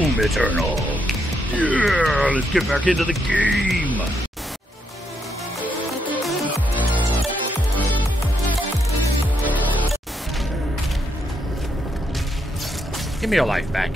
Doom Eternal. Yeah, let's get back into the game. Give me your life back.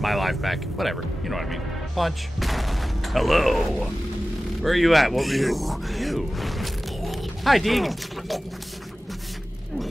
My life back. Whatever. You know what I mean. Punch. Hello. Where are you at? What were you? You. Hi, Dean.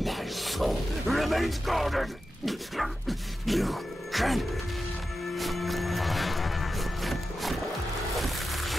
My soul remains guarded. You can.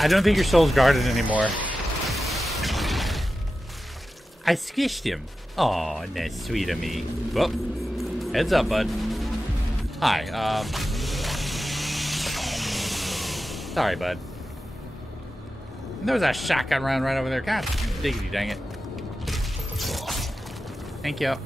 I don't think your soul's guarded anymore. I squished him. Oh, that's sweet of me. Whoop. heads up, bud. Hi, um... Sorry, bud. There was a shotgun round right over there. God diggity dang it. Thank you.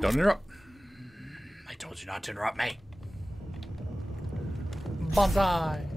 Don't interrupt. I told you not to interrupt me. Bonsai.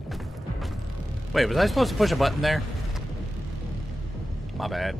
Wait, was I supposed to push a button there? My bad.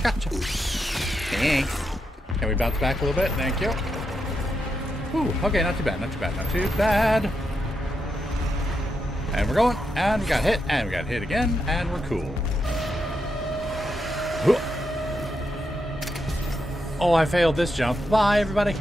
Gotcha. Thanks. Can we bounce back a little bit? Thank you. Ooh, okay, not too bad, not too bad, not too bad. And we're going, and we got hit, and we got hit again, and we're cool. Oh, I failed this jump. Bye, everybody.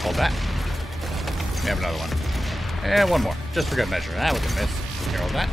Hold that. We have another one. And one more, just for good measure. Ah, that was a miss. Here, hold that.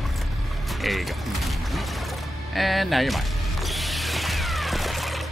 There you go. Mm-hmm. And now you're mine.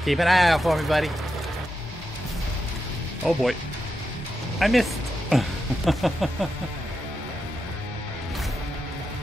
Keep an eye out for me, buddy. Oh boy. I missed.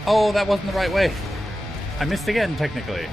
oh, that wasn't the right way. I missed again, technically.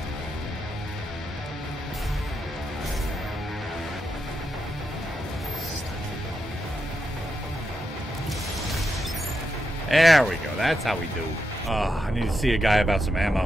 There we go. That's how we do. Oh, I need to see a guy about some ammo.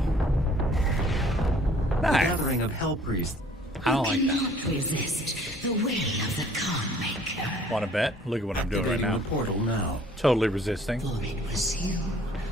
Nice. gathering of hell priests. I don't like that. Cannot resist the will of the Khan Maker. Want to bet? Look at what I'm doing right Activating now. the portal now. Totally resisting. For it was you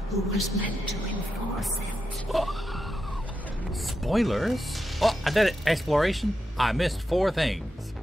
who was meant to enforce it. Spoilers? Oh, I did it. Exploration. I missed four things.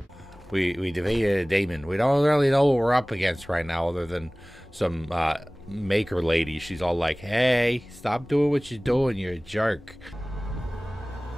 We we defeated a demon. We don't really know what we're up against right now, other than some uh, maker lady. She's all like, "Hey, stop doing what you're doing. You're a jerk."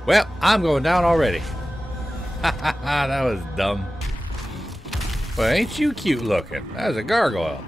Well, I'm going down already. that was dumb. But ain't you cute looking? That was a gargoyle.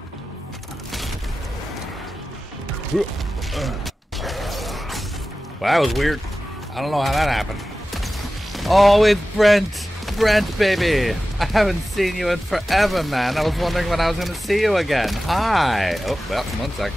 Well, that was weird. I don't know how that happened. Oh, it's Brent. Brent, baby. I haven't seen you in forever, man. I was wondering when I was going to see you again. Hi. Oh, well, one sec.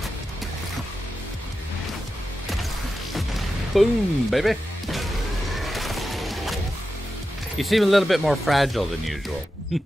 Boom, baby. You seem a little bit more fragile than usual.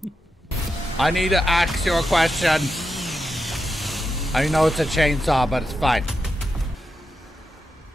I need to ask you a question. I know it's a chainsaw, but it's fine.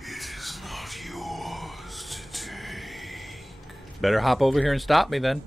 It is not yours to take. Better hop over here and stop me then.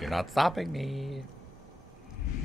You're not stopping me.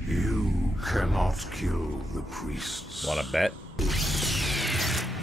You cannot kill the priests. Wanna bet?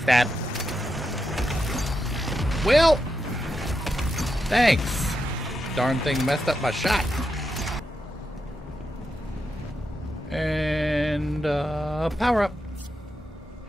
Stab. Well, thanks. Darn thing messed up my shot. And uh, power up.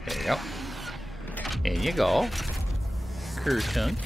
There you go. In you go. Curtain.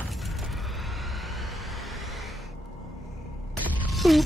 Boop.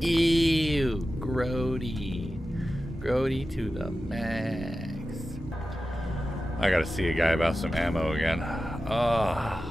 Ew, grody. Grody to the max. I gotta see a guy about some ammo again. Oh.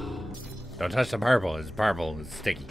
Don't touch the purple. It's purple. It's sticky.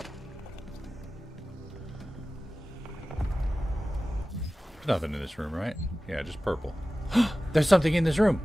There's nothing in this room, right? Yeah, just purple. There's something in this room.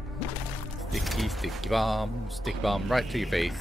Sticky, sticky bomb. Sticky bomb right to your face.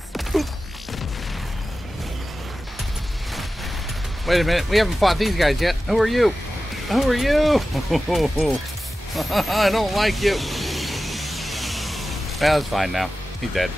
Wait a minute. We haven't fought these guys yet. Who are you? Who are you? I don't like you. Well, it's fine now. He's dead.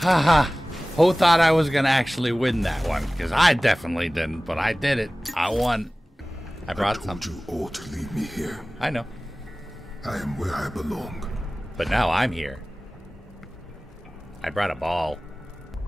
Haha. Who thought I was gonna actually win that one? Because I definitely didn't, but I did it. I won. I brought I some. told you all to leave me here. I know. I am where I belong. But now I'm here. I brought a ball.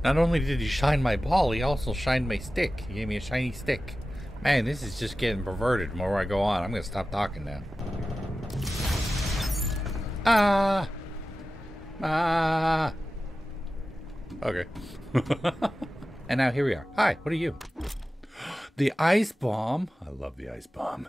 Not only did he shine my ball, he also shined my stick. He gave me a shiny stick. Man, this is just getting perverted the more I go on. I'm gonna stop talking now. Ah. Ah. Okay. and now here we are. Hi, what are you? The ice bomb. I love the ice bomb.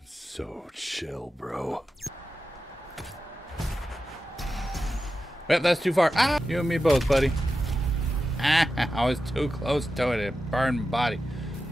It's so chill, bro. Yep, that's too far. Ah, you and me both, buddy. Ah, I was too close to it. It burned my body.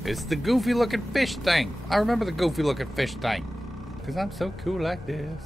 It's the goofy looking fish thing. I remember the goofy looking fish thing. Because I'm so cool like this.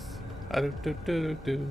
Ah-do-do-do-do-do.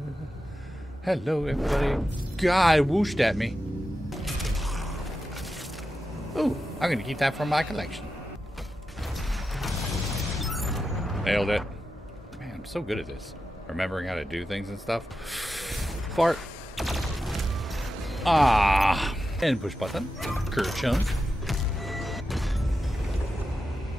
Hello, everybody. God, whooshed at me. Ooh, I'm going to keep that for my collection. Nailed it. Man, I'm so good at this. Remembering how to do things and stuff. Fart. Ah. And push button. Kerchunk.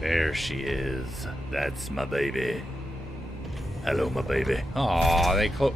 There she is. That's my baby. Hello, my baby. Aw, they close.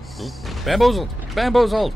Bamboozled. Bamboozled.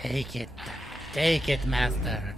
Take it. Take it, master.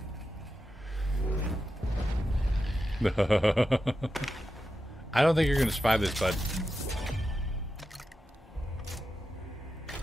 I don't think you're going to survive this, bud.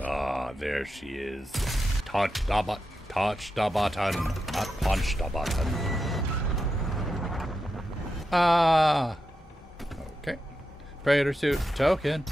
Ah, there she is. Touch the button. Touch the button. Not punch the button. Ah. Okay. Predator suit token.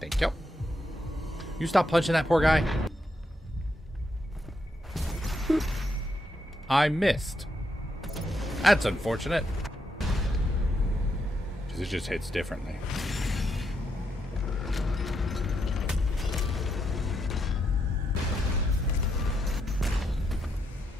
Thank you. You stop punching that poor guy. I missed. That's unfortunate. Because it just hits differently.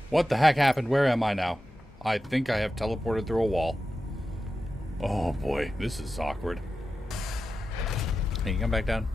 What the heck happened? Where am I now? I think I have teleported through a wall. Oh boy, this is awkward. Hey, you come back down?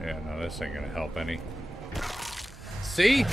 Yeah, no, this ain't gonna help any. See?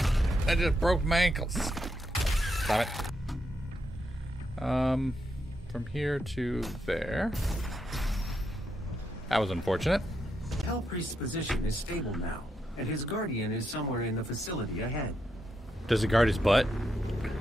That just broke my ankles. Stop it. Um, from here to there. That was unfortunate. Hellpriest's position is stable now, and his guardian is somewhere in the facility ahead. Does he guard his butt?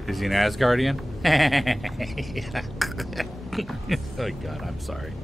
Is he an Asgardian? oh god, I'm sorry.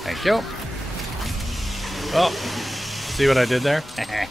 Thank you. Oh, see what I did there?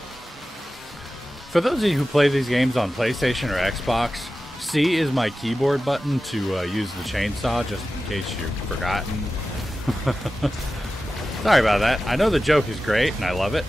For those of you who play these games on PlayStation or Xbox, C is my keyboard button to uh, use the chainsaw, just in case you've forgotten. Sorry about that. I know the joke is great, and I love it.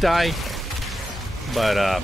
Die. But, uh...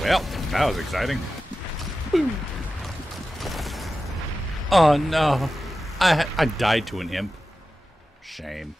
Well, that was exciting. Oh, no. I, I died to an imp. Shame.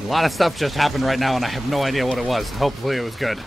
A lot of stuff just happened right now, and I have no idea what it was. Hopefully it was good.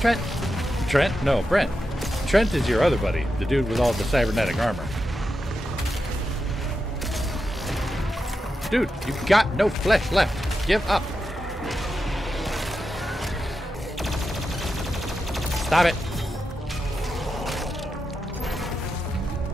Trent. Trent? No, Brent. Trent is your other buddy, the dude with all the cybernetic armor. Dude, you've got no flesh left. Give up. Stop it.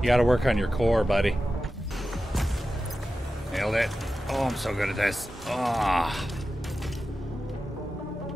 You gotta work on your core, buddy. Nailed it. Oh, I'm so good at this. Ah.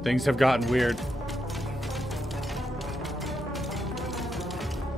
Things have gotten weird.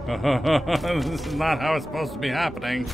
this is not how it's supposed to be happening.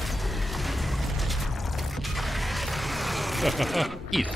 Eat it.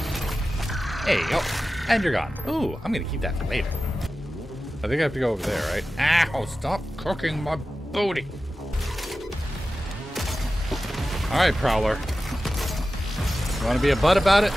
Hey, oh. And you're gone. Ooh, I'm gonna keep that for later. I think I have to go over there, right? Ow, stop cooking my booty. Alright, Prowler. You want to be a butt about it?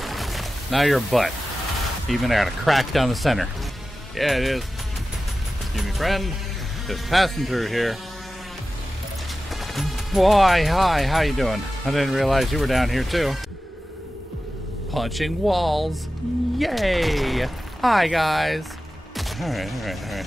Now you're a butt. Even got a crack down the center. Yeah, it is. Excuse me, friend. Just passing through here. Why, hi, how you doing? I didn't realize you were down here too. Punching walls. Yay! Hi, guys. Alright, alright, alright.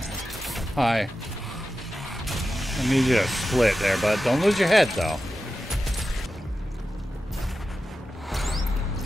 Hi. I need you to split there, bud. Don't lose your head, though.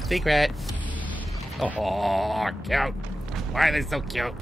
Secret. Oh, count. Why are they so cute?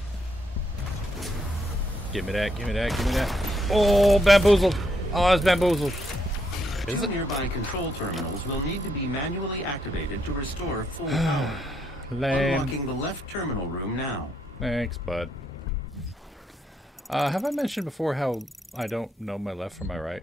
Give me that, give me that, give me that. Oh, bamboozled. Oh, it's bamboozled. Is Two it? nearby control terminals will need to be manually activated to restore full power. Lame. Unlocking the left terminal room now. Thanks, bud. Uh, have I mentioned before how I don't know my left from my right?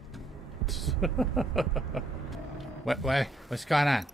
what, what, what's going on?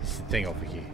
This thing over here.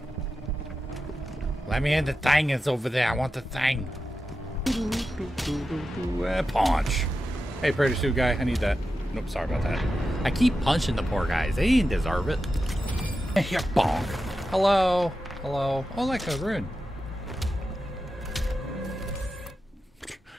Let me in the thing is over there. I want the thing. Uh, punch. Hey, Predator Suit guy, I need that. Nope, sorry about that. I keep punching the poor guys. They didn't deserve it. Here, bonk. Hello. Hello. Oh, like a rune.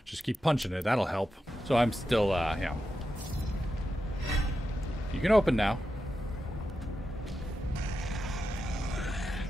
Just keep punching it. That'll help. So I'm still, uh, you know. You can open now.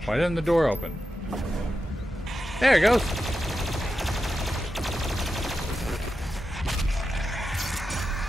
Why didn't the door open? There it goes.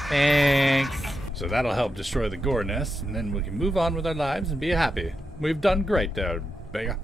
Thanks. So that'll help destroy the gore nest, and then we can move on with our lives and be happy. We've done great there, Vega.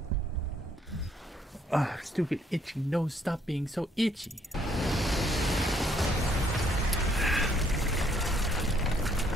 Ah, stupid itchy nose, stop being so itchy.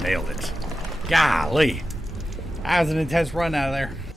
Nailed it. Golly. That was an intense run out of there.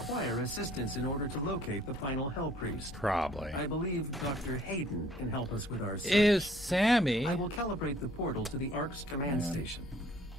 Require assistance in order to locate the final Hell Priest. Probably. I believe Dr. Hayden can help us with our search. Is Sammy? I will calibrate the portal to the Ark's command station.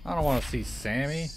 I don't want to see Sammy.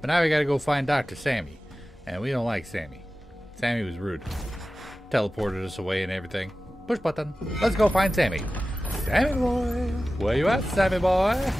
But now we gotta go find Dr. Sammy. And we don't like Sammy. Sammy was rude. Teleported us away and everything. Push button. Let's go find Sammy. Sammy boy. Where you at, Sammy boy?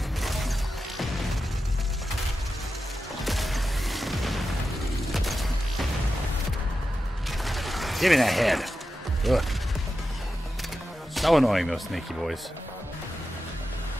Give me that head. Ugh. So annoying, those sneaky boys.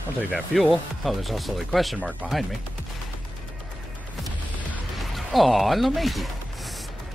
I'll take that fuel. Oh, there's also a question mark behind me. Oh, no Makey.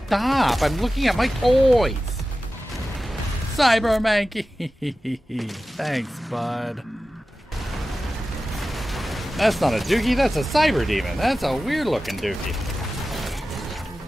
Stop! I'm looking at my toys! Cyber Mankey! Thanks, bud. That's not a dookie, that's a cyber demon. That's a weird looking dookie.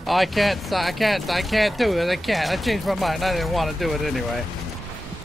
I can't, I can't, I can't do it. I can't. I changed my mind. I didn't want to do it anyway.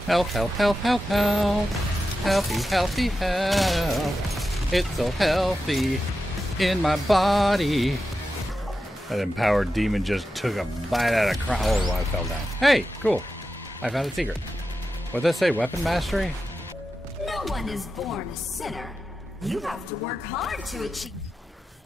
Help, help, help, help, help. Healthy, healthy, health. It's so healthy in my body. That empowered demon just took a bite out of crown. Oh, I fell down. Hey, cool. I found a secret. What'd that say? Weapon mastery? No one is born a sinner. You have to work hard to achieve.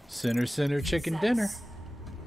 Sinner, sinner, chicken dinner.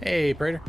Hey, Praetor.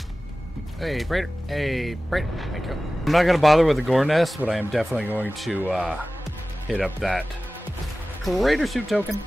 Hey, Praetor. Hey, Praetor. Thank you. I'm not going to bother with the gore nest, but I am definitely going to uh, hit up that Praetor suit token.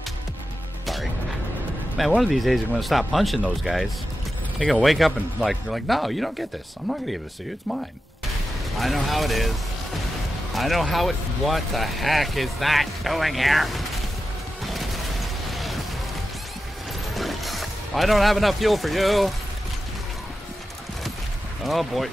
Sorry. Man, one of these days I'm going to stop punching those guys. They're going to wake up and like, they're like, no, you don't get this. I'm not going to give this to you. It's mine. I know how it is. I know how it... What the heck is that doing here? I don't have enough fuel for you. Oh boy.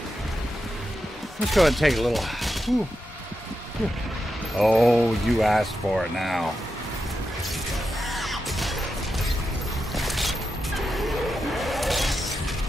Let's go ahead and take a little. Oh, you asked for it now.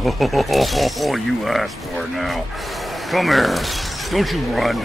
Oh, you asked for it now. Come here. Don't you run.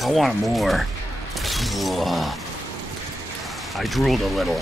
I want more. Ugh. I drooled a little.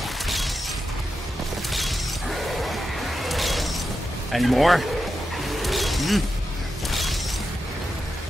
Any more? Hmm?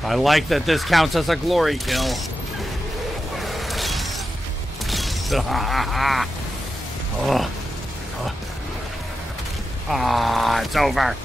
I like that this counts as a glory kill. Ah, it's over.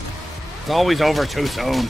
It's always over too soon.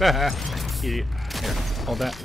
Idiot. Here, hold that.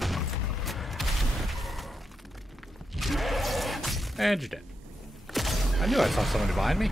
And you're dead. I knew I saw somebody behind me.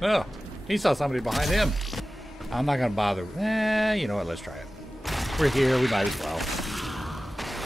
Oh, he saw somebody behind him. I'm not gonna bother. Eh, you know what? Let's try it. We're here. We might as well.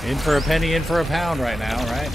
In for a penny, in for a pound right now, right?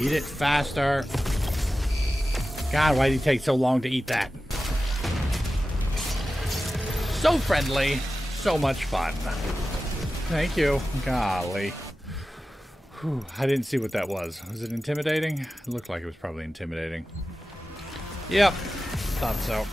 Eat it faster. God, why did he take so long to eat that? So friendly. So much fun. Thank you. Golly. Whew, I didn't see what that was. Was it intimidating? It looked like it was probably intimidating. Yep. Thought so.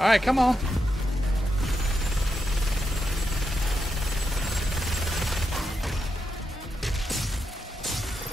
Alright, come on.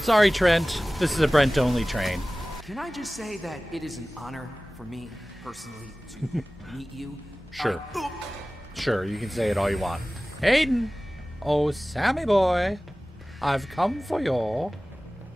Sorry, Trent. This is a Brent only train. Can I just say that it is an honor for me, personally, to meet you? Sure. Sure, you can say it all you want. Hayden! Oh, Sammy boy! I've come for you.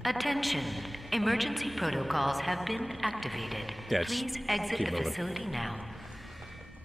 Attention. Emergency protocols have been activated. Please exit the moving. facility now.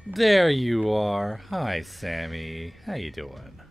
There you are. Hi, Sammy. How you doing?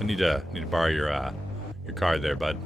I need to need to borrow your uh your card there, bud.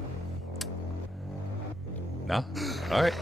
No? Alright.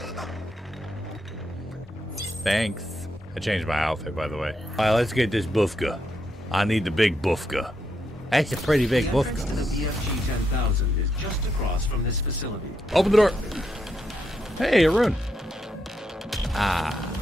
Thanks. I changed my outfit, by the way. Alright, let's get this buffka. I need the big buffka. That's a pretty big The entrance to buffka. the BFG 10,000 is just across from this facility. Open the door. Hey, Arun. Ah.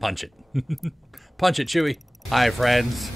Punch it. Punch it, Chewy. Hi, friends.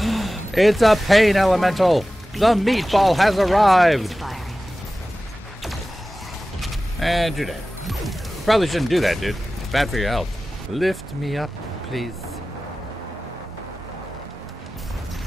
It's a pain elemental. The meatball has arrived. And you're dead. Probably shouldn't do that, dude. It's bad for your health. Lift me up, please.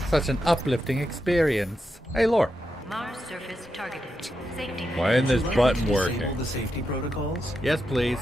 Such an uplifting experience. Hey, Lore. Mars surface targeted. Safety. Why isn't this Would you like button working? the safety protocols? Yes, please.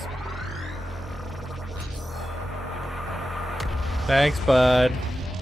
Thanks, bud.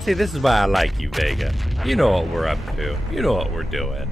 See, this is why I like you, Vega. You know what we're up to. You know what we're doing.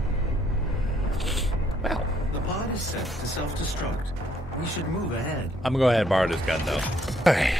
Well, The pod is set to self-destruct. We should move ahead. I'm gonna go ahead and borrow this gun, though. Alright.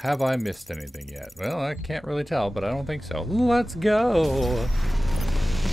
Have I missed anything yet? Well, I can't really tell, but I don't think so. Let's go.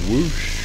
Whoosh.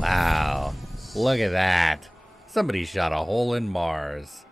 Wow. Look at that. Somebody shot a hole in Mars.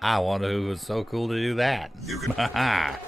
I wonder who was so cool to do that.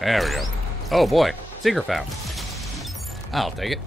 there we go. Oh boy. Secret found. I'll take it.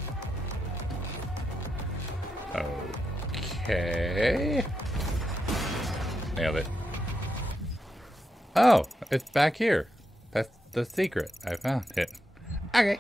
Okay. Nailed it. Oh, it's back here. That's the secret. I found it. Okay.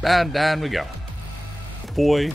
Down, down we go. Boy,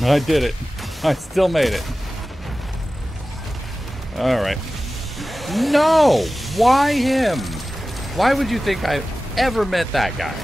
I did it. I still made it. Alright. No! Why him? Why would you think I've ever met that guy?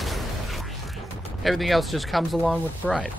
Everything else just comes along with the ride.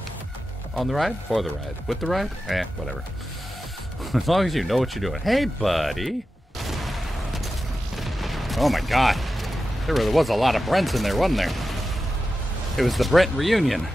On the ride? For the ride. With the ride? Eh, whatever. as long as you know what you're doing. Hey, buddy. Oh my god. There really was a lot of Brents in there, wasn't there? It was the Brent reunion.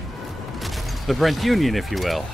The Brent Union, if you will.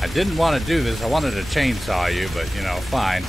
I didn't want to do this. I wanted to chainsaw you, but, you know, fine.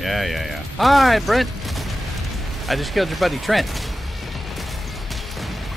Yeah, yeah, yeah. Hi, Brent. I just killed your buddy Trent.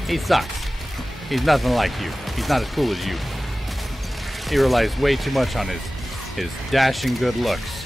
He sucks. He's nothing like you. He's not as cool as you. He relies way too much on his his dashing good looks.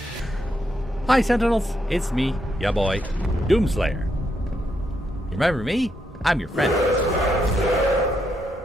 Hi, Sentinels. It's me, ya boy, Doomslayer. You remember me? I'm your friend.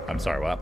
I'm sorry, what?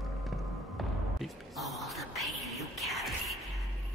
All the pain you carry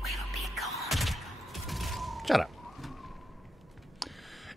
will be gone. Shut up.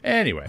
Anyway.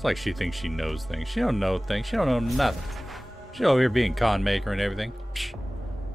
It's like she thinks she knows things. She don't know things. She don't know nothing. She over here being Khan Maker and everything. Psh,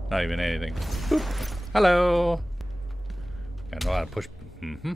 not even anything. Boop. Hello. I know how to push. Mm-hmm.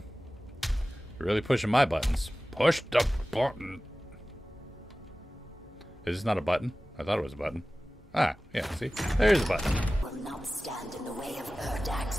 Really pushing my buttons. Push the button. Is this not a button? I thought it was a button. Ah, yeah, see? There's a button. Will not stand in the way of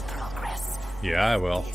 progress. Yeah, I will.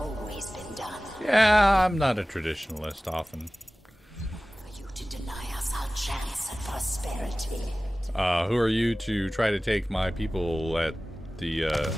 Always been done. Yeah, I'm not a traditionalist often. For you to deny us our chance at prosperity. Uh, who are you to try to take my people at the, uh,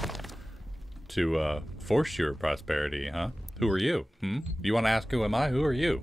to, uh, force your prosperity, huh? Who are you? Hmm? You want to ask who am I? Who are you?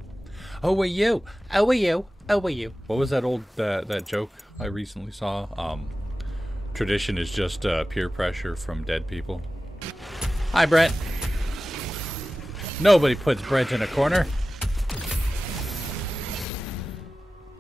Who are you? Who are you? Who are you? What was that old, uh, that joke I recently saw? Um, tradition is just, uh, peer pressure from dead people. Hi, Brent. Nobody puts Brent in a corner.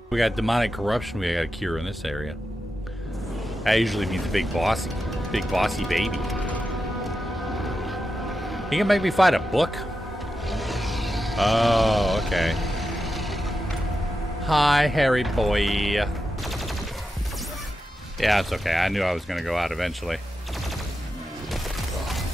We got demonic corruption we got to cure in this area. That usually means a big bossy. Big bossy baby. He can make me fight a book? Oh, okay. Hi, Harry boy. Yeah, it's okay. I knew I was going to go out eventually.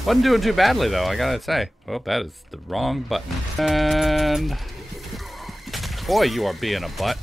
Wasn't doing too badly, though, I gotta say. Well, that is the wrong button. And... Boy, you are being a butt.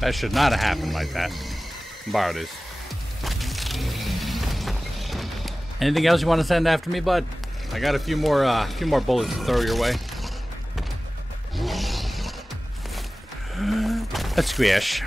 That should not have happened like that. Borrow this. Anything else you want to send after me, bud? I got a few more, uh, few more bullets to throw your way. A squish.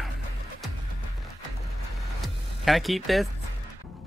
Can I keep this?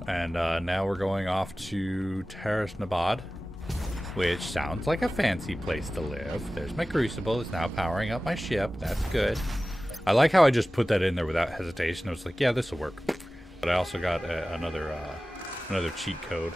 And uh, now we're going off to Taras Nabad, which sounds like a fancy place to live. There's my crucible. It's now powering up my ship. That's good. I like how I just put that in there without hesitation. I was like, yeah, this will work. But I also got uh, another uh, another cheat code.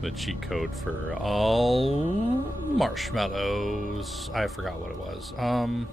The cheat code for all marshmallows. I forgot what it was. Um,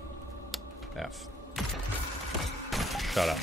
F. Shut up.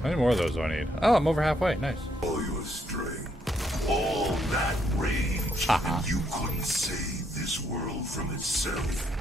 How many more of those do I need? Oh, I'm over halfway. Nice. All your strength, all that rage, and you couldn't save this world from itself.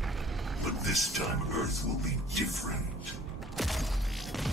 But this time Earth will be different.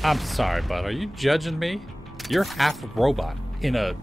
I'm sorry, bud. Are you judging me? You're half robot in a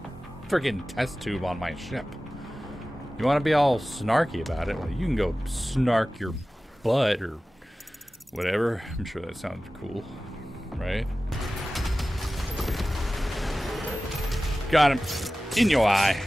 friggin' test tube on my ship. You want to be all snarky about it? Well, you can go snark your butt or whatever. I'm sure that sounds cool, right? Got him. In your eye.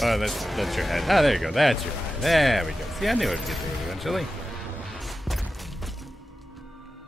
Oh, that's, that's your head. Ah, there you go. That's your eye. There we go. See, I knew I'd get there eventually.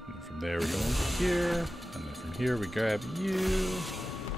And from there we go over here. And then from here we grab you.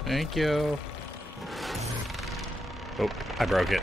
Thank you. Oh, I broke it.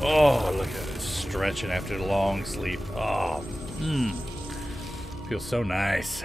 oh, look at it. Stretching after a long sleep. Oh, mmm. Feels so nice.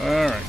Alright.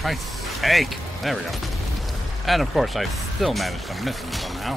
Christ's sake. There we go. And of course, I still managed to miss him somehow.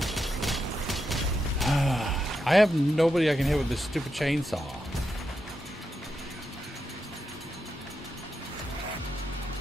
I have nobody I can hit with this stupid chainsaw.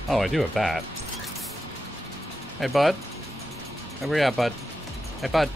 Oh, I do have that. Hey, bud. Hey, where you at, bud? Hey, bud.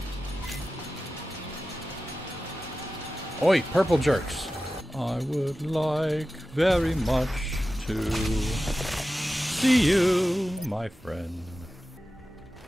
Oi, purple jerks. I would like very much to see you, my friend.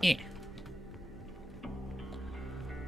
Eh.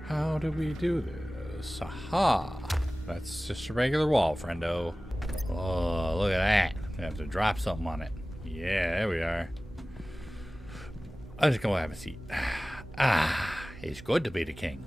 How do we do this? Aha! That's just a regular wall, friendo. Oh, look at that. I have to drop something on it. Yeah, there we are. I'm just gonna have a seat. Ah, it's good to be the king.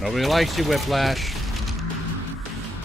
Nobody likes you, Whiplash.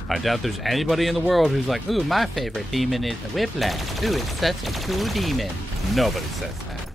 I doubt there's anybody in the world who's like, ooh, my favorite demon is the Whiplash. Ooh, it's such a cool demon. Nobody says that.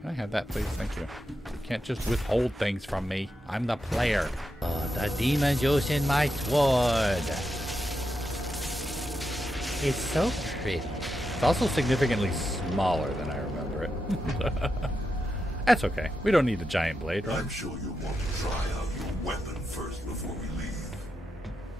Can I have that, please? Thank you. You can't just withhold things from me. I'm the player. Oh, the demon using my sword. It's so pretty. It's also significantly smaller than I remember it. That's okay. We don't need a giant blade, right? I'm sure you'll want to try out your weapon first before we leave.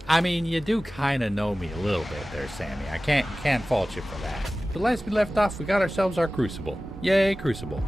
I mean, you do kind of know me a little bit there, Sammy. I can't can't fault you for that. The last we left off, we got ourselves our crucible. Yay, crucible.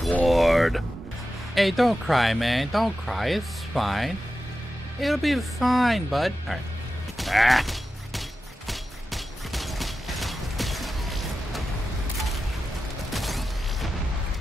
Sword. Hey, don't cry, man. Don't cry. It's fine. It'll be fine, bud. All right. Ah.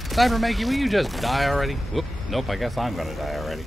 Cyber Makey, will you just die already? Whoop. Nope, I guess I'm gonna die already.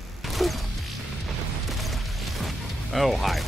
Oh, hi.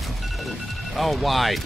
Oh, why?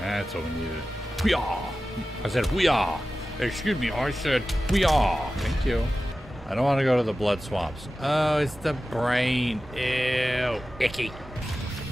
That's all we needed. We are. I said we are. Excuse me, I said we are. Thank you. I don't want to go to the blood swamps. Oh, it's the brain. Ew. Icky.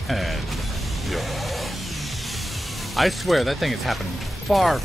And yeah. I swear that thing is happening far.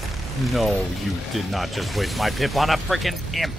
No, you did not just waste my pip on a freaking imp.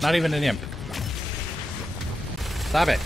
Not even an imp. Stop it.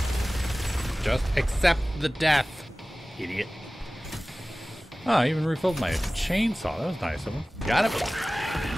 Just accept the death, idiot. Oh, I even refilled my chainsaw. That was nice of him. Got it.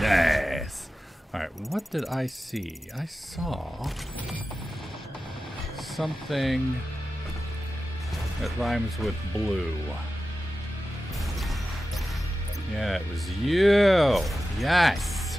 Nice. Alright, what did I see? I saw something that rhymes with blue. Yeah, it was you. Yes.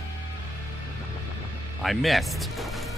I missed.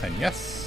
And yes.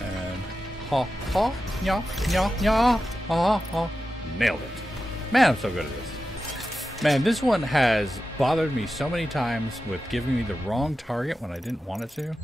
And ha ha nya nya nya ha ha. Nailed it. Man, I'm so good at this. Man, this one has bothered me so many times with giving me the wrong target when I didn't want it to.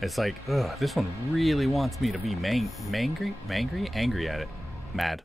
It's like, ugh, this one really wants me to be mang mangry, mangry, angry at it, mad.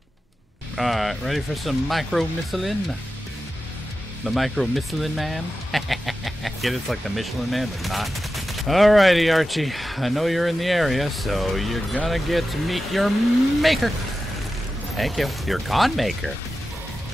All right, ready for some micro missilin? The micro Michelin Man. Get it? It's like the Michelin Man, but not. Alrighty, Archie. I know you're in the area, so you're gonna get to meet your maker. Thank you. Your Khan Maker.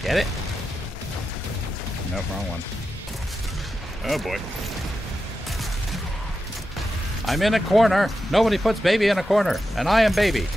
Get it? Nope, wrong one. Oh boy. I'm in a corner. Nobody puts baby in a corner, and I am baby.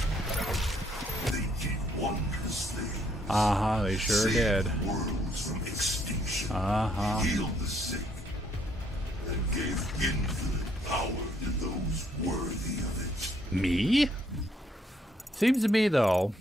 They did wondrous things. Uh huh, they sure did. Worlds from power to those worthy of it. Me? Seems to me, though,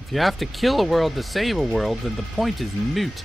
if you have to kill a world to save a world, then the point is moot.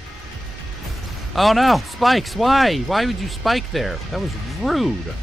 Oh no, spikes, why? Why would you spike there? That was rude.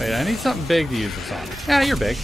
Wait, I need something big to use this on. Yeah, you're big.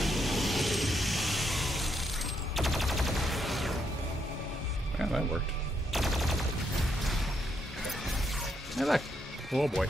Oh boy.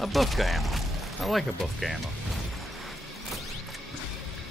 A buff ammo. I like a buff ammo.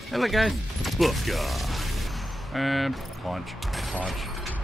Hey, look, guys. Buff guy. And punch, punch.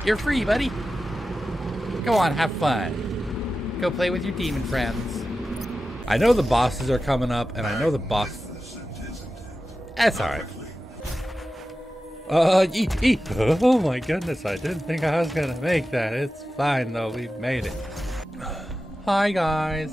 You're free, buddy. Go on, have fun. Go play with your demon friends. I know the bosses are coming up, and I know the boss. That's alright. Uh, ee, ee. oh my goodness, I didn't think I was gonna make that. It's fine though, we made it. Hi guys.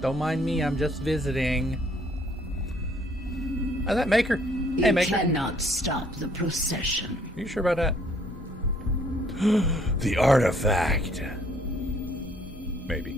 Don't mind me, I'm just visiting. How's that Maker? Hey Maker. You Maker. cannot stop the procession. Are You sure about that? the artifact. Maybe.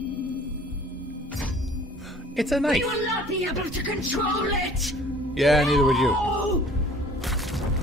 It's a knife. You will not be able to control it. Yeah, neither would you.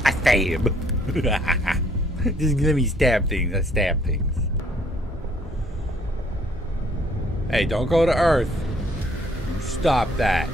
I stab. Just let me stab things. I stab things. Hey, don't go to Earth. Stop that.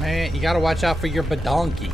Man, you gotta watch out for your badonkey.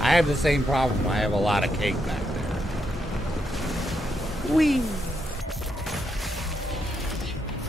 I have the same problem. I have a lot of cake back there. Whee!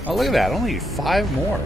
Oh, look at that. Only five more.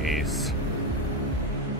Nice.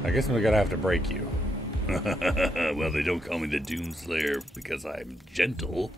I guess we're gonna have to break you. well, they don't call me the Doomslayer because I'm gentle.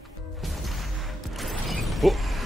Oh.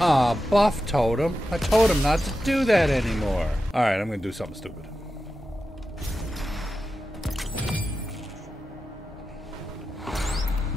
Ah, buff totem. I told him not to do that anymore. Alright, I'm gonna do something stupid.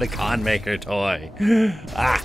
The Khan Maker toy. ah!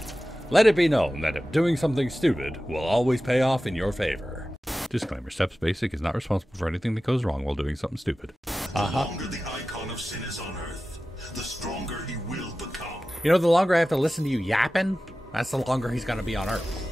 Let it be known that if doing something stupid will always pay off in your favor. Disclaimer, Steps Basic is not responsible for anything that goes wrong while doing something stupid. The longer the icon of sin is on Earth, the stronger he will become. You know, the longer I have to listen to you yapping, that's the longer he's gonna be on Earth.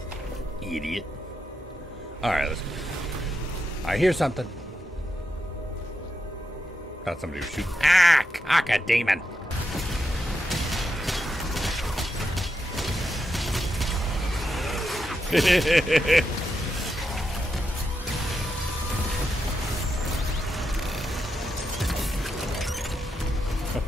Idiot. Alright, let's. I hear something. Got somebody who shoots. Ah, cock a demon.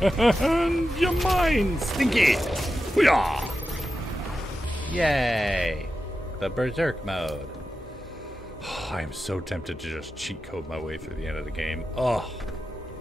And your mind, stinky. Hoo-yah. Yay. The Berserk mode. I am so tempted to just cheat code my way through the end of the game. Oh,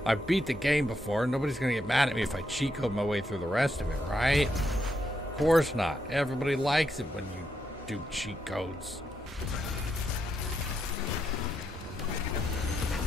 I beat the game before. Nobody's going to get mad at me if I cheat code my way through the rest of it, right? Of course not. Everybody likes it when you do cheat codes.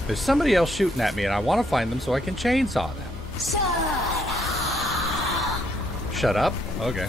There's somebody else shooting at me, and I want to find them so I can chainsaw them. Shut up? Okay.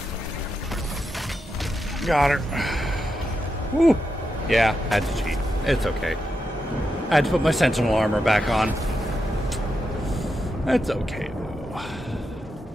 Got her. Yeah, had to cheat. It's okay. I had to put my sentinel armor back on. That's okay, though.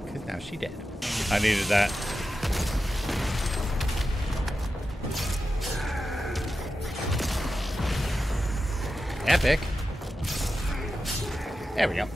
Because Now she dead. I needed that. Epic. There we go.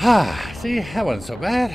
Ah, see, that wasn't so bad.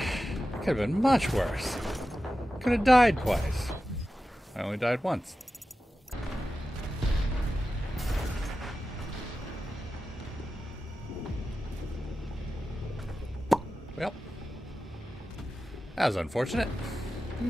Could have been much worse. Could have died twice. I only died once. Well, that was unfortunate.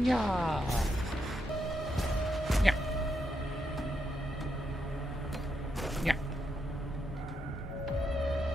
Yeah. Yeah. Yeah.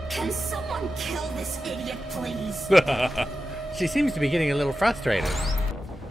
Can someone kill this idiot, please? she seems to be getting a little frustrated.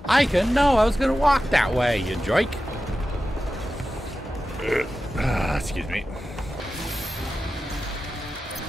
I can no, I was gonna walk that way, you drake. Uh, excuse me.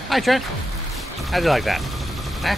Hi, Trent. How'd you like that? Huh?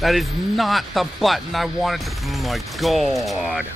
That is not the button I wanted to. Oh my god.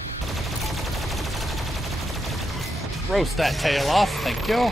Roast that tail off, thank you.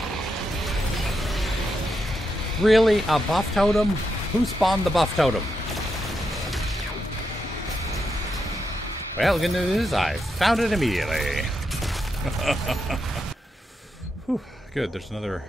Really? A buff totem? Who spawned the buff totem? Well, good news I found it immediately. Whew, good, there's another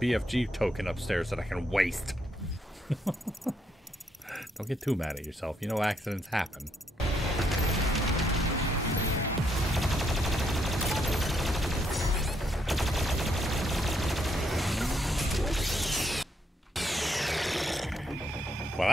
BFG token upstairs that I can waste. Don't get too mad at yourself. You know accidents happen.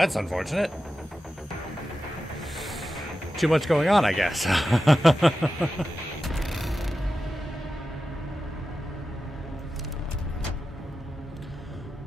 That's unfortunate. Too much going on, I guess.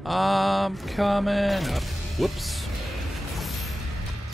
I'm coming up. Whoops.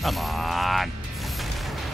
Come on.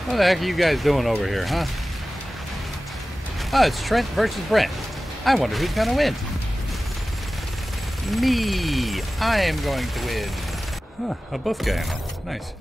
What the heck are you guys doing over here, huh? Oh, it's Trent versus Brent. I wonder who's gonna win. Me. I am going to win. Huh, a buff guy ammo. Nice.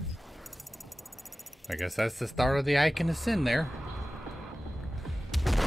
I guess that's the start of the Icon of Sin there.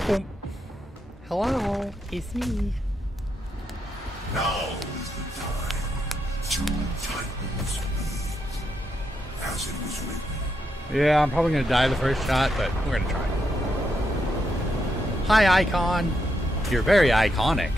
Boom. Hello, it's me. Now is the time. Two titans meet. As it was written. Yeah, I'm probably gonna die the first shot, but we're gonna try. Hi, Icon. You're very iconic.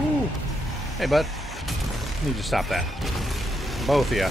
Ooh. Hey, bud. Need to stop that. Both of you.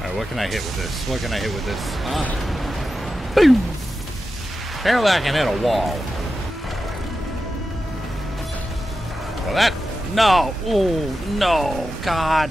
Alright, what can I hit with this? What can I hit with this? Huh? Boom! Apparently I can hit a wall. Well, that... No! Oh, no! God!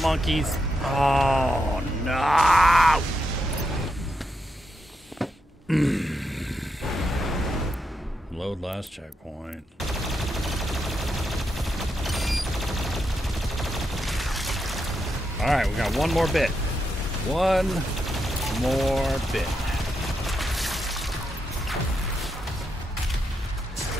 Monkeys. Oh, no! Mm. Load last checkpoint. Alright, we got one more bit. One more bit.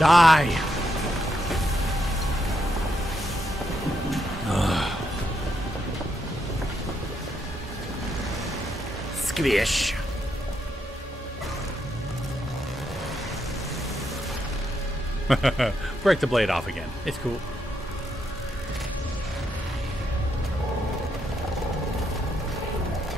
Die! Break the blade off again. It's cool.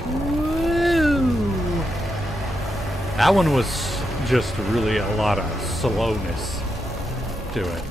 Woo. That one was just really a lot of slowness to it.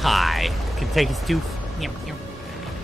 Hi. Can take his tooth.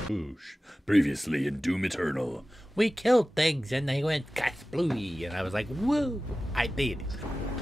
Boosh. Previously in Doom Eternal. We killed things and they went bluey, and I was like, woo, I did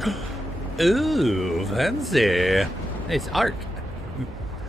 it. Ooh, fancy. It's art.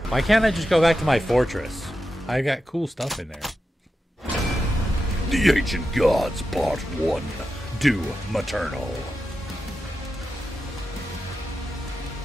Why can't I just go back to my fortress? I've got cool stuff in there. The Ancient Gods, Part 1. Doom Maternal.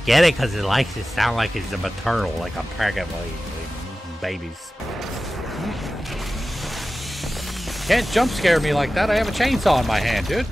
Get it? Because it likes to sound like it's a maternal, like I'm pregnant with babies. Can't jump scare me like that. I have a chainsaw in my hand, dude.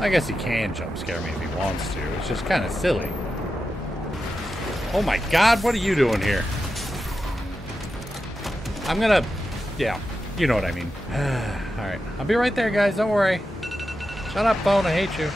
I guess he can jump scare me if he wants to. It's just kind of silly. Oh my god, what are you doing here? I'm gonna... Yeah, you know what I mean. Alright, I'll be right there, guys. Don't worry. Shut up, phone. I hate you.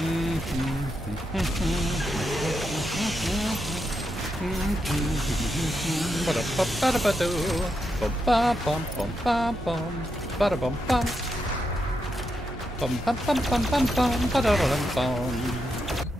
Mm-hmm.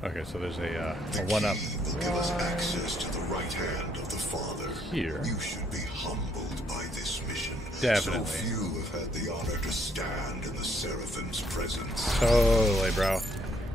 Okay, so there's a, uh, a one up Will give us access to the right hand of the Father. here. You should be humbled by this mission. Definitely. So few have had the honor to stand in the Seraphim's presence. Totally, bro.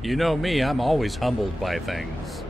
You know me, I'm always humbled by things.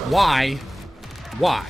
Why? Why?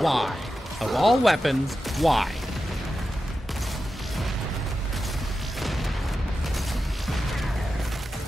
Why? Of all weapons, why?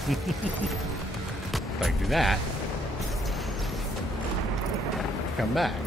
if I can do that, come back.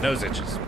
My nose itches.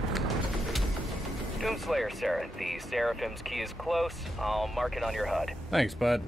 Doomslayer, Sarah. The Seraphim's key is close. I'll mark it on your HUD. Thanks, bud.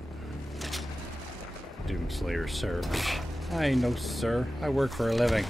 Doomslayer, sir. I ain't no sir. I work for a living.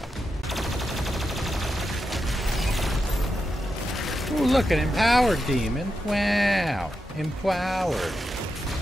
Ooh, look, an empowered demon. Wow. Empowered.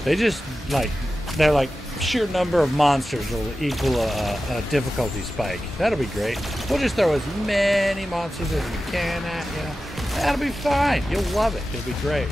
They just, like, they're like, sheer number of monsters will equal a, a difficulty spike. That'll be great. We'll just throw as many monsters as we can at you. That'll be fine. You'll love it. It'll be great.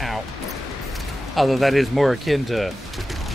Ow. Although that is more akin to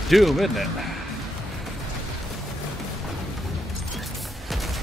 Doom, isn't it?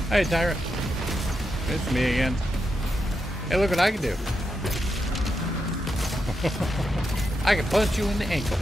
Hey, Tyrant. It's me again. Hey, look what I can do. I can punch you in the ankle.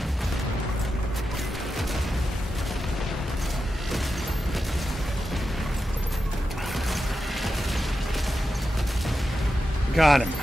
Got him.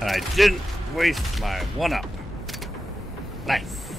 and I didn't waste my one up. Nice.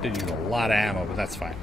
Did use a lot of ammo, but that's fine.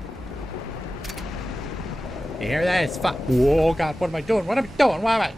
You hear that? It's fine. Whoa, God, what am I doing? What am I doing? Why am I?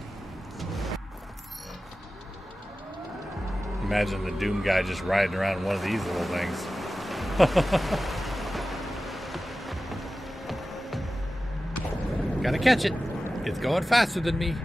Imagine the Doom guy just riding around one of these little things. Gotta catch it. It's going faster than me.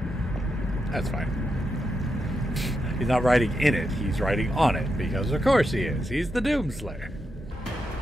That's fine. He's not riding in it, he's riding on it, because of course he is. He's the Doomslayer.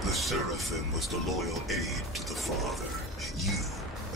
The Seraphim was the loyal aid to the Father. You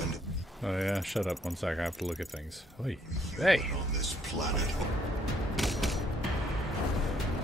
and Oh yeah, shut up one sec, I have to look at things. Oy. Hey. on this planet.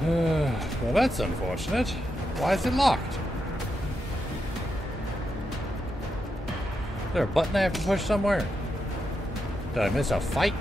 well, that's unfortunate. Why is it locked? Is there a button I have to push somewhere? Did I miss a fight?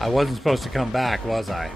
I wasn't supposed to come back, was I?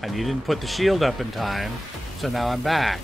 And you didn't put the shield up in time, so now I'm back.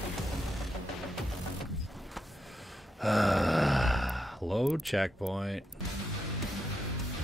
Load checkpoint.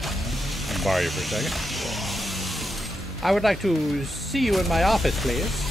I can borrow you for a second. I would like to see you in my office, please.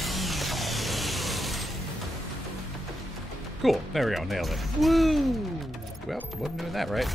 Cool. There we go. Nailed it. Woo! Well, wasn't doing that right.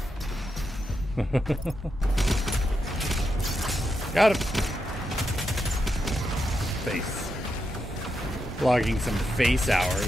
Got him. Face. Logging some face hours.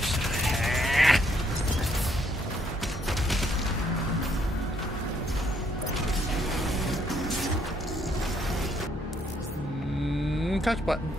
Mm, touch button.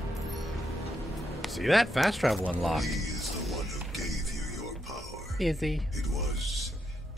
See that? Fast travel unlocked. He is the one who gave you your power. Is he? It was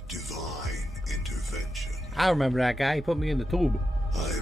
divine intervention. I remember that guy. He put me in the tube. I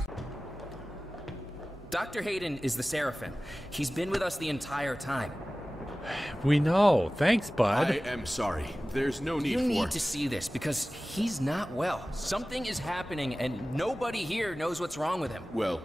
Dr. Hayden is the Seraphim. He's been with us the entire time. We know. Thanks, bud. I am sorry. There's no need for You need to see this because he's not well. Something is happening and nobody here knows what's wrong with him. Well,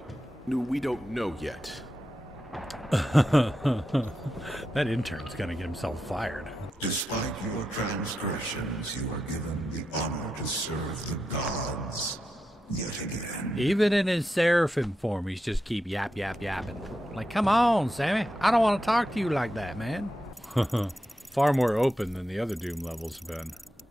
we don't know yet. that intern's gonna get himself fired. Despite your transgressions, you are given the honor to serve the gods. Yet again. Even in his seraphim form, he's just keep yap yap yapping. Like, come on, Sammy. I don't want to talk to you like that, man. Far more open than the other Doom levels have been.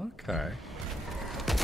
Okay.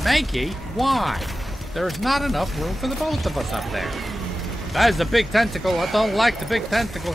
Mankey, why? There's not enough room for the both of us up there. That is a big tentacle. I don't like the big tentacle.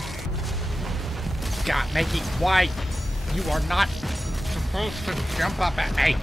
God, Mankey, why? You are not supposed to jump up at me.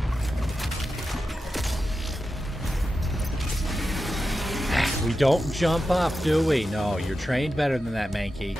We don't jump up, do we? No, you're trained better than that, Mankey.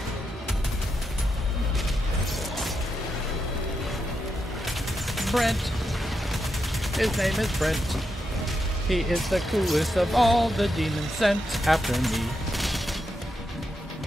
Brent. His name is Brent. He is the coolest of all the demons sent after me.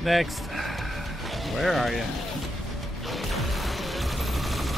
Next. Where are you?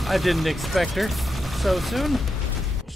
I didn't expect her so soon.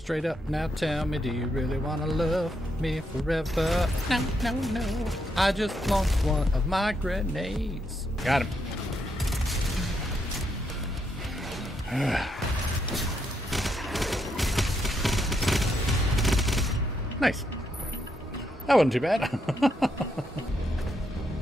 Straight up now tell me, do you really want to love me forever? No, no, no. I just launched one of my grenades. Got him. nice. That wasn't too bad.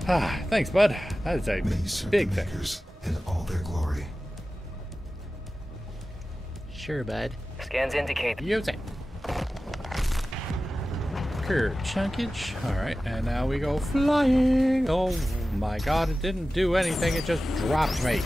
ah, thanks, bud. That is a big thing. In all their Sure, bud. Scans indicate. Use it. Cure chunkage. Alright, and now we go flying. Oh my god, it didn't do anything. It just dropped me.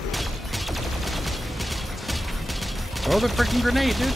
Throw the freaking grenade, dude.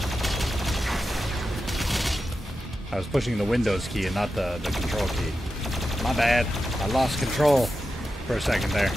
I was pushing the Windows key and not the, the control key. My bad. I lost control for a second there.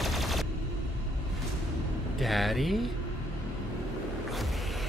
Daddy?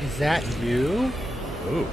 Is that you? Ooh.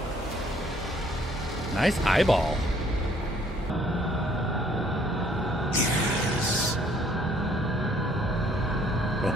Nice eyeball.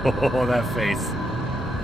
Oh, that face.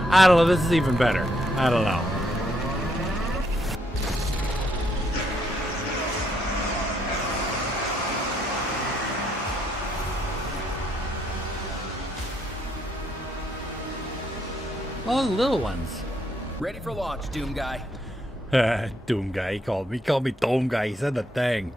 I don't know, this is even better. I don't know. Oh, little ones. Ready for launch, Doom Guy. Uh, Doom guy, he called me. He called me Doom guy. He said the thing.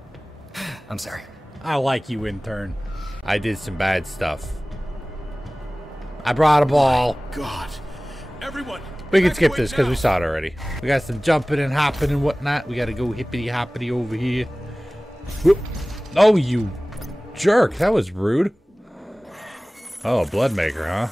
I'm sorry. I like you, intern. I did some bad stuff. I brought a ball. God. Everyone. We can skip this because we saw it already. We got some jumping and hopping and whatnot. We got to go hippity hoppity over here. Whoop. Oh, you jerk. That was rude. Oh, Bloodmaker, huh?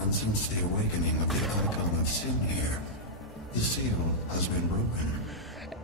And since the awakening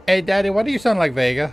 Hey, Daddy, why do you sound like Vega?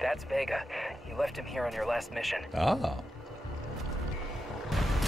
That's Vega. You left him here on your last mission. Oh.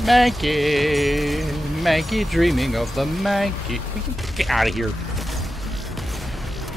Mankey, Mankey, dreaming of the Mankey. Get out of here.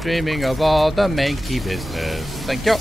Dreaming of all the Mankey business. Thank you.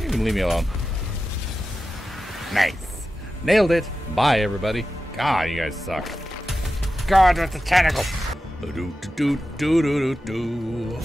You can leave me alone. Nice. Nailed it. Bye, everybody. God, you guys suck. God, with the tentacle. Do do do do do do.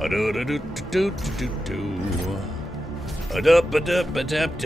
Do do do do do do do. A dup a dup a tap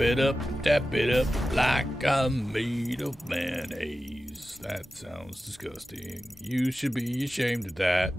it up, tap it up like I'm made of mayonnaise. That sounds disgusting. You should be ashamed of that.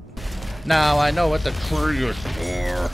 Now I know what the tree is for.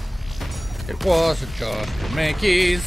It wasn't just for Mankeys.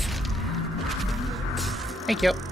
Thank you.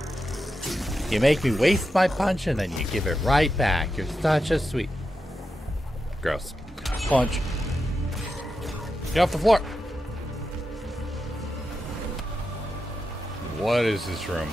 You make me waste my punch and then you give it right back. You're such a sweet. Gross. Punch. Get off the floor. What is this room?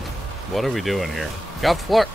What are we doing here? Get off the floor.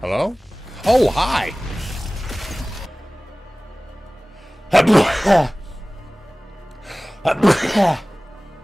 Hello? Oh, hi.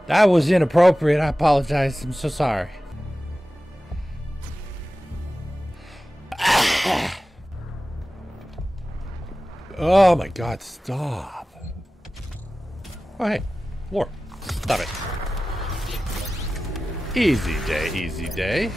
that was inappropriate. I apologize. I'm so sorry. Oh. oh my god, stop. Oh hey, War. Stop it. Easy day, easy day.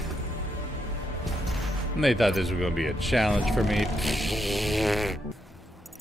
And they thought this was gonna be a challenge for me.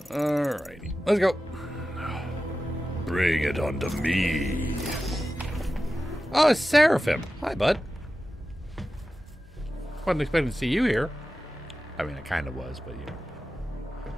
Alrighty, let's go. Bring it onto me. Oh, it's Seraphim. Hi, bud. Wasn't expecting to see you here. I mean, it kind of was, but you know.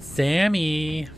Sammy.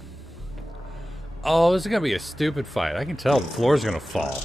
Oh, this is going to be a stupid fight. I can tell the floor's going to fall.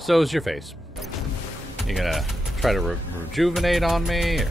So is your face. You're gonna try to re rejuvenate on me, or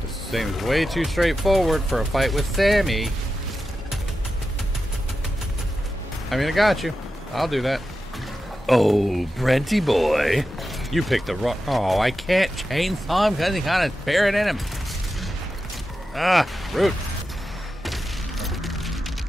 this seems way too straightforward for a fight with Sammy. I mean, I got you. I'll do that. Oh, Brenty boy. You picked the wrong... Oh, I can't chainsaw him because he got his spirit in him. Ah, root.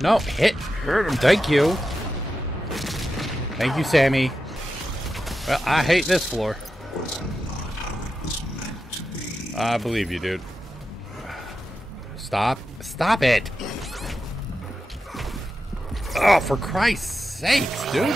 No, hit. Hurt him. Thank you. Thank you, Sammy. Well, I hate this floor. I believe you, dude. Stop. Stop it. Oh, for Christ's sakes, dude.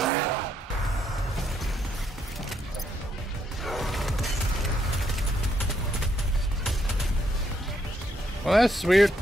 That's weird.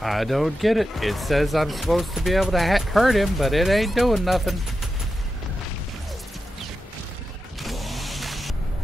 I don't get it. It says I'm supposed to be able to hurt him, but it ain't doing nothing.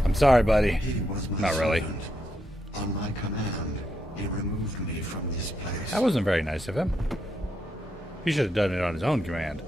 I'm sorry, buddy. Not really. On my command, he removed me from this place. That wasn't very nice of him. He should have done it on his own command.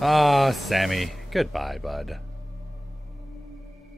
Ah, oh, Sammy. Goodbye, bud.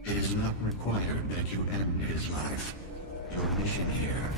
It is not required that you end his life. Your mission here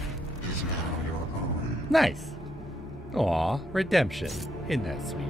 is now your own. Nice. Aw, redemption. Isn't that sweet?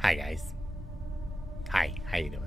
Hi, guys. Hi, how you doing? I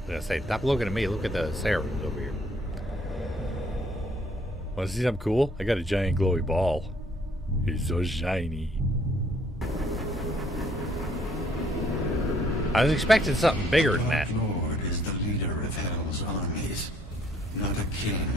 was gonna say, stop looking at me. Look at the Sarahs over here. Want to see something cool? I got a giant glowy ball. It's so shiny. I was expecting something bigger than that. Lord is the leader of Hell's armies. Not a king,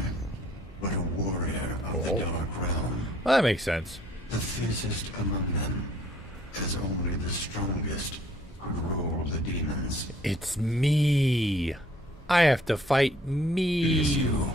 but a warrior of oh. the Dark Realm. Well, that makes sense. The fiercest among them, as only the strongest could rule the demons. It's me. I have to fight me. It is you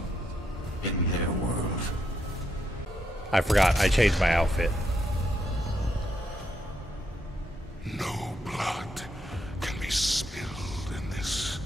in their world. I forgot. I changed my outfit. No blood can be spilled in this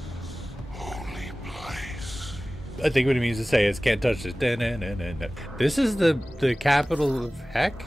holy place. I think what it means to say is can't touch this. This is the the capital of heck.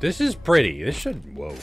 This is pretty. This shouldn't. Whoa.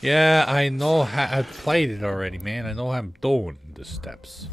Yeah, I know how I've played it already, man. I know how I'm doing the steps.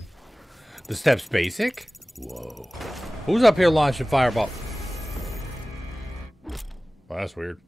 The steps basic? Whoa. Who's up here launching fireball? Well, that's weird.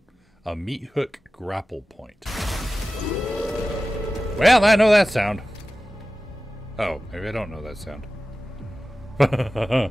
A meat hook grapple point. Well, I know that sound. Oh, maybe I don't know that sound. I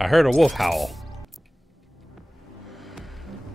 heard a wolf howl.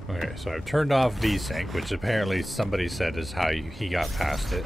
Okay, so I've turned off VSync, which apparently somebody said is how he got past it.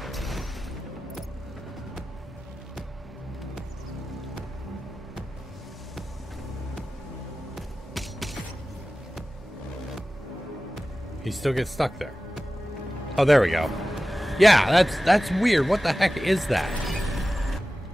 He still gets stuck there. Oh, there we go. Yeah, that's that's weird. What the heck is that?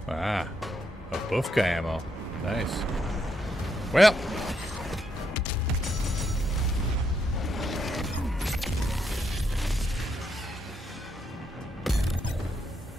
Ah, a Bufka ammo. Nice. Well.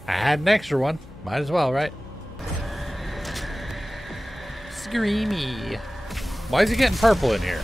I had an extra one. Might as well, right? Screamy. Why is he getting purple in here?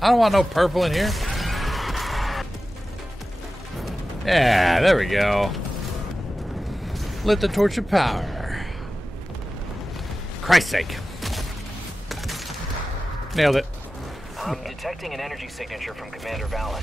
I don't want no purple in here. Yeah, there we go. Lit the torch of power. Christ's sake. Nailed it. I'm detecting an energy signature from Commander Valen.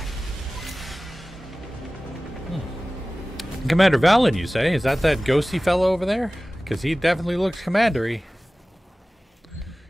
Hmm. Commander Valen, you say? Is that that ghosty fellow over there? Because he definitely looks commandery.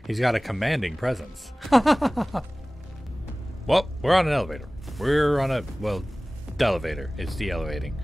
He's got a commanding presence. Well, we're on an elevator. We're on a, well, the elevator. It's the elevating.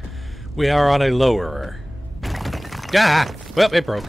We are on a lowerer. Ah! Well, it broke.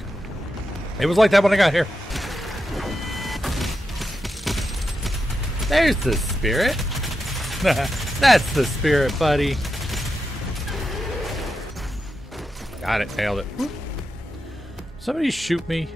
It was like that when I got here. There's the spirit. That's the spirit, buddy. Got it. Nailed it. Somebody shoot me.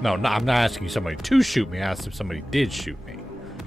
No, no, I'm not asking somebody to shoot me. I asked if somebody did shoot me.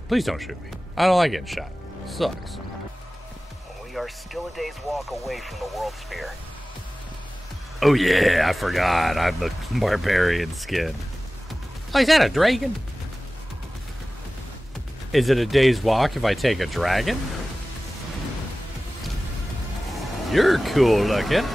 Please don't shoot me. I don't like getting shot. It sucks. We are still a day's walk away from the World Spear. Oh yeah, I forgot. I'm the barbarian skin. Oh, is that a dragon? Is it a day's walk if I take a dragon? You're cool looking.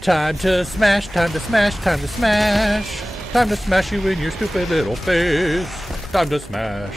Time to smash, time to smash, time to smash. Time to smash you in your stupid little face. Time to smash.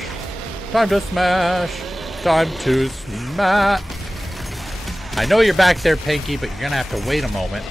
Time to smash. Time to smash. I know you're back there, Pinky, but you're gonna have to wait a moment.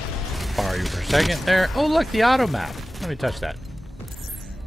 Borrow you for a second there. Oh, look, the auto map. Let me touch that.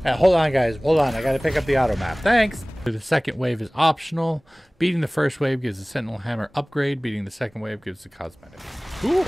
Uh, hold on, guys. Hold on. I gotta pick up the auto map. Thanks. The second wave is optional. Beating the first wave gives the Sentinel Hammer upgrade. Beating the second wave gives the cosmetic. Cool.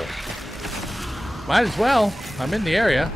Might as well. I'm in the area.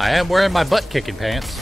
I am wearing my butt kicking pants.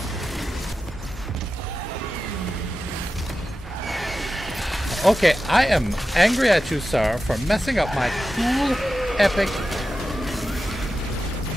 Okay, I am angry at you, sir, for messing up my cool, epic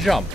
jump.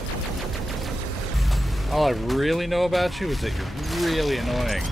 All I really know about you is that you're really annoying.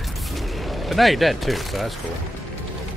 But now you're dead too, so that's cool.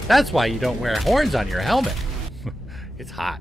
That's why you don't wear horns on your helmet. it's hot.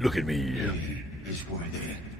Look at me.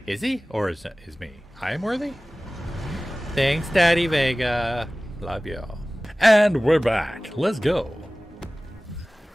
Is he? Or is is me? I am worthy? Thanks, Daddy Vega. Love y'all. And we're back. Let's go.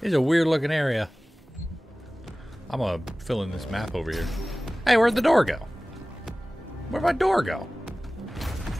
It's a weird looking area. I'm gonna fill in this map over here. Hey, where'd the door go? Where'd my door go?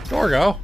Door go.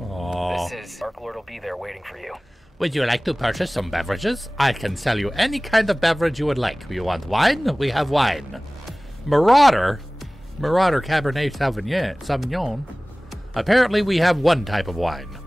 Aww. This is Dark Lord will be there waiting for you. Would you like to purchase some beverages? I can sell you any kind of beverage you would like. You want wine? We have wine. Marauder? Marauder Cabernet Sauvignon. Sauvignon. Apparently we have one type of wine.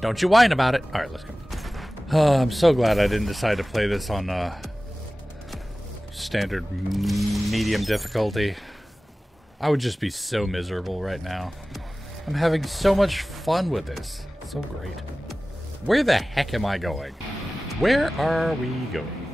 Don't you whine about it. All right, let's go. Oh, I'm so glad I didn't decide to play this on uh, standard medium difficulty. I would just be so miserable right now. I'm having so much fun with this. So great. Where the heck am I going? Where are we going?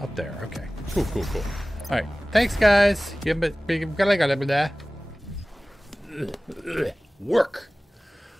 Up there. Okay. Cool, cool, cool. All right. Thanks, guys. Work.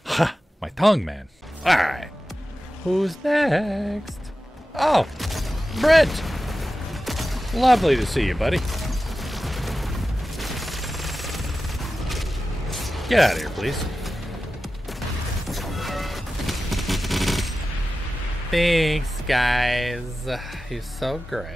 Ha! My tongue, man. All right. Who's next? Oh, Brent. Lovely to see you, buddy. Get out of here, please. Thanks, guys. You're so great.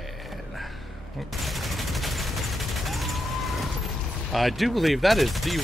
I do believe that is the...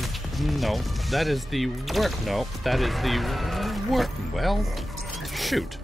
No, that is the work... No, that is the work... Well, shoot.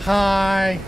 Hi.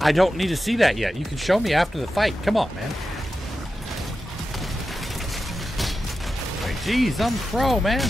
I don't need to see that yet. You can show me after the fight. Come on, man. Jeez, I'm pro, man.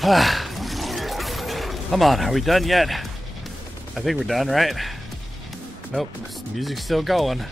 Come on, are we done yet? I think we're done, right? Nope, music's still going.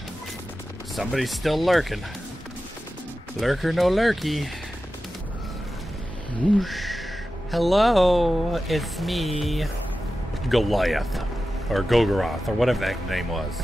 Somebody's still lurking. Lurker no lurky. Whoosh. Hello, it's me. Goliath. Or Golgoroth, or whatever that name was.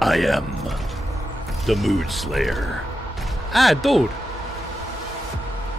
I am the Mood Slayer. Ah, dude.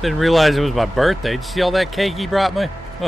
Didn't realize it was my birthday. Did you see all that cake he brought me?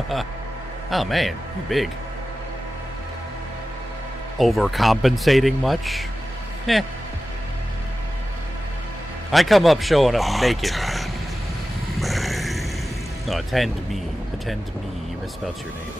oh man, you big. Overcompensating much? Eh. I come up showing up naked. No, attend me. Attend me. You misspelled your name.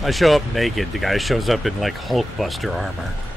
I show up naked. The guy shows up in like Hulkbuster armor.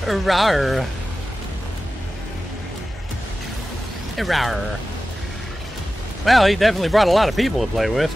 Rawr. Rawr. Well, he definitely brought a lot of people to play with.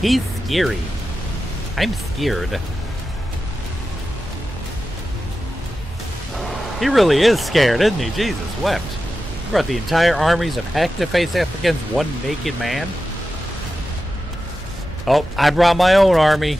He's scary. I'm scared. He really is scared, isn't he? Jesus wept. He brought the entire armies of Heck to face up against one naked man. Oh, I brought my own army.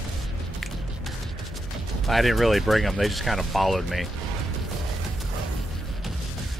I didn't really bring them. They just kind of followed me.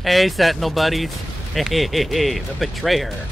Hey, Sentinel buddies. Hey, hey, hey, hey, the betrayer.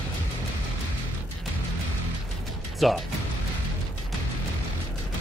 What's up?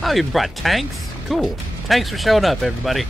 Oh, you brought tanks? Cool. Thanks for showing up, everybody.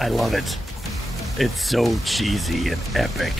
I love it. It's so cheesy and epic.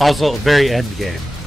Also, very end game.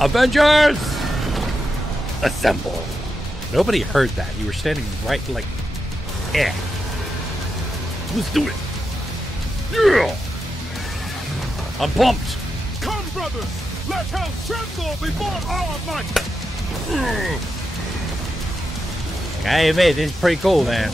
Avengers! Assemble. Nobody heard that. You were standing right like, eh. Let's do it. Yeah! I'm pumped. Come, brothers! Let hell tremble before our might! I admit, this is pretty cool, man.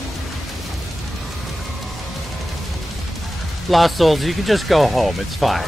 Lost Souls, you can just go home. It's fine.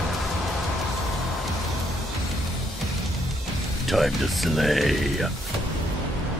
Time to slay.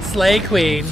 Slay Queen.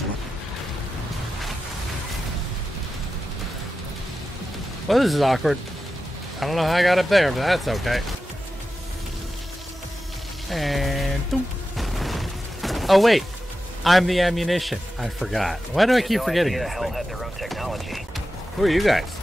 Well, this is awkward. I don't know how I got up there, but that's okay. And... Doom. Oh, wait. I'm the ammunition. I forgot. Why do I keep no forgetting this Hell thing? had their own technology. Who are you guys?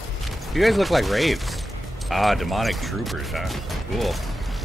You guys look like raves. Ah, demonic troopers, huh? Cool.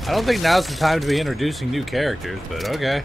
I don't think now's the time to be introducing new characters, but okay.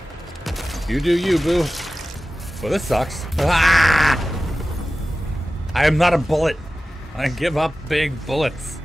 You do you, boo. Well, this sucks. Ah! I am not a bullet. I give up big bullets.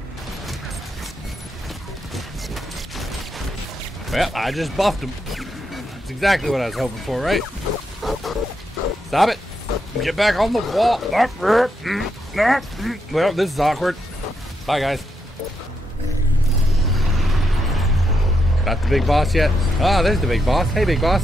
Well, I just buffed him. That's exactly what I was hoping for, right? Stop it. Get back on the wall. Well, this is awkward. Bye, guys. Got the big boss yet? Ah, there's the big boss. Hey, big boss.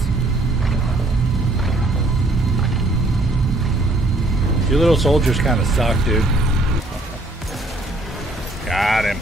Your little soldiers kind of suck, dude. Got him.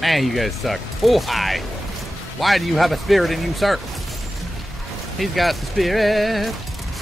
Man, you guys suck. Oh, hi. Why do you have a spirit in you, sir? He's got the spirit.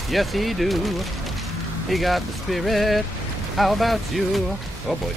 Yes, he do. He got the spirit. How about you? Oh, boy.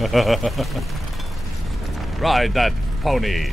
Ride that pony.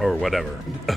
Or whatever.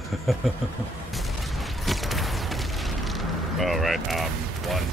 All right, um, one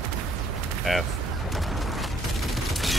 F.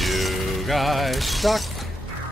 You guys suck.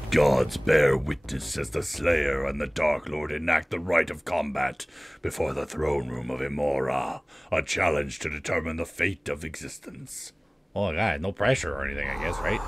Gods bear witness as the Slayer and the Dark Lord enact the rite of combat before the throne room of Immora, a challenge to determine the fate of existence. Oh, God, no pressure or anything, I guess, right?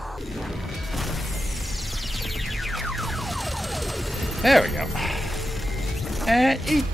There we go. Eh, and eat.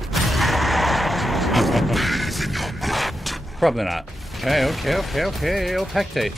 Probably not. Okay, okay, okay, okay. I'll pectate.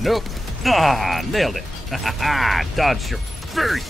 Nope. Ah, nailed it. Dodge your fury.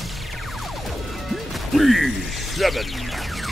Three, seven,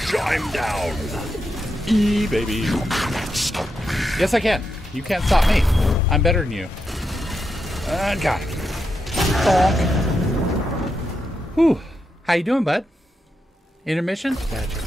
chime down. E baby. Yes, I can. You can't stop me. I'm better than you. And got it. Bonk. Whew. How you doing, bud? Intermission? Gotcha.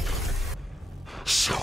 So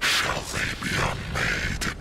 shall they be unmade,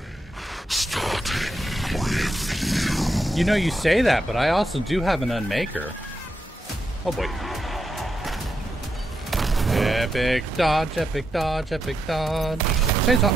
starting with You know you say that, but I also do have an unmaker. Oh boy. Epic dodge, epic dodge, epic dodge. Chainsaw.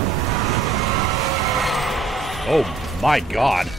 Oh my god.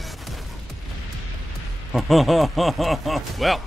well,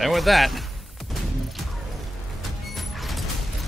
and with that.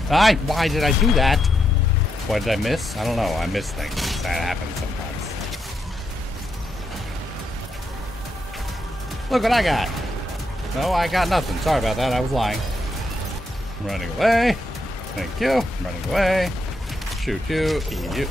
I, why did I do that? What did I miss? I don't know. I miss things. That happens sometimes. Look what I got. No, I got nothing. Sorry about that. I was lying. Running away. Thank you. Running away. Shoot you. EU.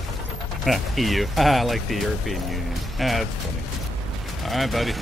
EU. I like the European Union. That's funny. Alright, buddy.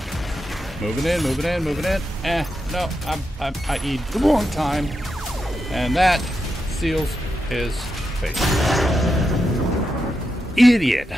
Moving in, moving in, moving in. Eh, no, I'm, I'm, I eat the wrong time. And that seals his face. Idiot.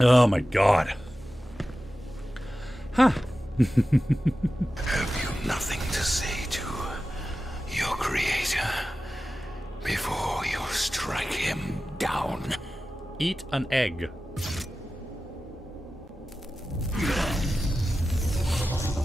Oh my god. Huh. Have you nothing to say to your creator before you strike him down? Eat an egg.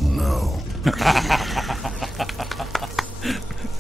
No.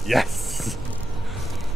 Yes.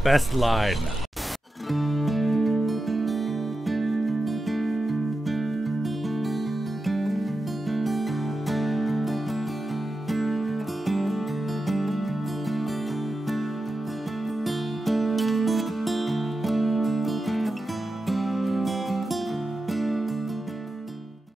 Best line.